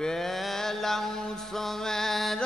পেলাম সমের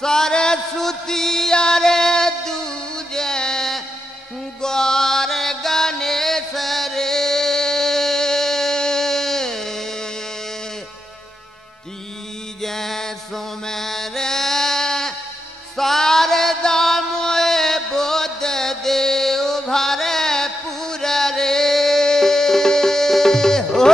সরস্বতী আরে দুজে গর গণেশ রে তিজে সমের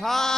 खा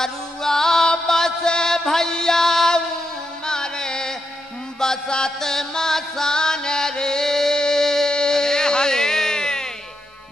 बरुआ बस भैया मारे बसत मसान रे।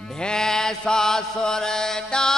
भैसा सुर डा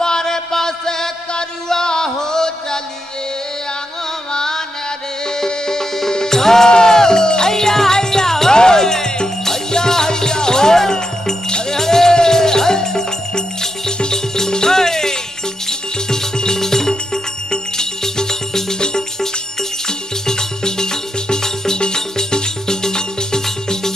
बर बस करुआ हो चलिए अंगमान रे।